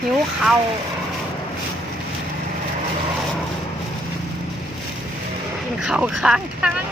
หิวเขาวกินข้าวค้างทาง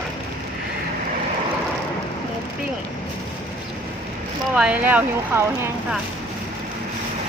หมูปิ้งบ่ไหวแล้วหิวเข่าแห้งค่ะ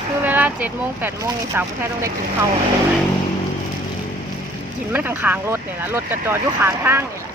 คือเวลาเจ็ดโมงแปดโมงนี่สาวผู้ชายต้องได้กินข้าวกินมันข้างๆรถเนี่ยละรถกระจอดอยู่ข้างทางนี่ล่ะ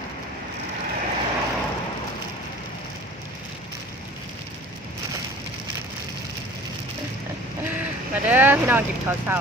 มา เด้อพี่น้องกินข้าวเช้า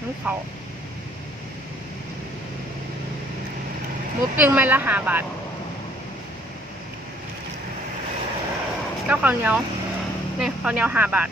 หมูเขาหมูปิ้งไม่ละหาบาท เจ้าข้าวเหนียวนี่ข้าวเหนียวห้าบาท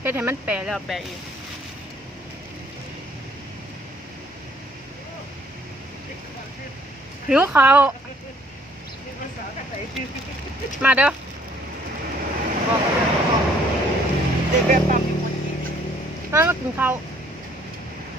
เฮ็ดให้มันแปรแล้วแปรอีกหิวข้าวมาเด้อเด็กแบบปั๊มอยู่คนกินมามากินข้าว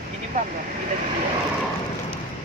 กินที่ปั๊มเนี่ยมีแต่กิน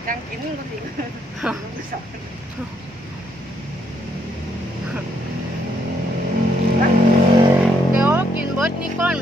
ยังกินคนดีลูกสาว เดี๋ยวกินเบิร์ ดนี่ก่อน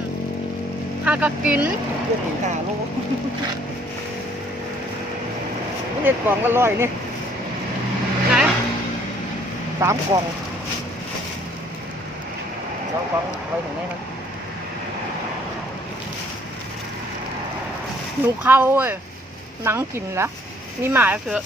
หากะกินเรื่องหนึ่งหาโลนี่เด็ดกล่องละร้อยนี่ไหนสามกล่องสองกล่องไว้ถึงไหนครับหนูเข้าเว้ยหนังกินแล้วนี่หมาก็คือ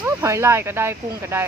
อื้อหอยลายก็ได้กุ้งก็ได้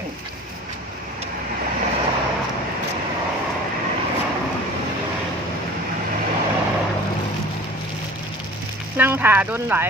นั่งถาโดนหลาย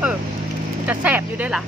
เออ จะแสบอยู่ได้ล่ะ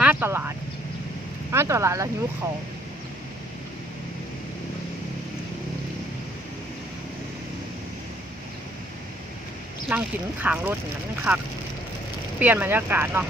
มาตลาด มาตลาดแล้วหิวของ นั่งกินขางรถนั้นคัก เปลี่ยนบรรยากาศเนาะ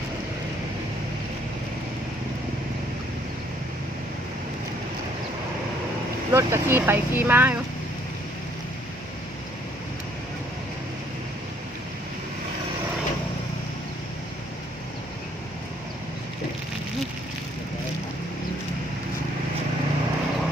รถกะขี่ไปขี่มาอยู่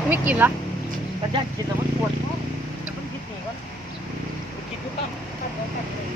ไม่กินละมันยากกินแต่มันปวดท้องแต่มันคิดหนีก่อนไปกินที่ปั๊มปั๊มแล้วปั๊มเลย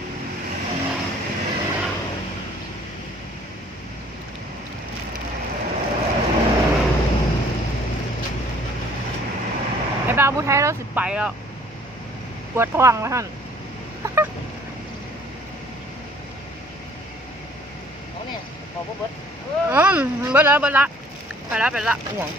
ไอ้บ้าบุไทยเราสิไปแล้วปวดท้องแล้วท่านเอาเนี่ยบอกว่าเบิดอืมเบิดแล้วเบิดละไปละไปละอหย่าง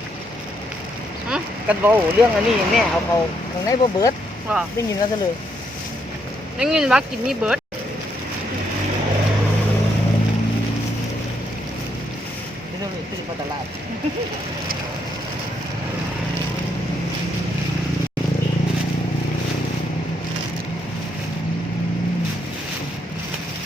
อืมกันเบาเรื่องอันนี้แม่เอาเขาของในบ่เบิดว่าได้ยินกันซะเลยได้ยินว่ากินนี่เบิดที่นี่ซื้อมาตลาด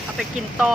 เอาไป กินต่อ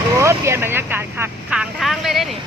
โอ้เปลี่ยนบรรยากาศค่ะขางทางเลยได้นี่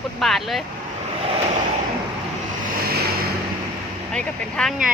ฟุตบาทเลยอันนี้ก็เป็นทางไง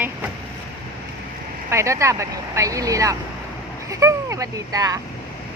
ไปด้วยจ้าบัดนี้ ไปอีหลีแล้ว บัดดีจ้า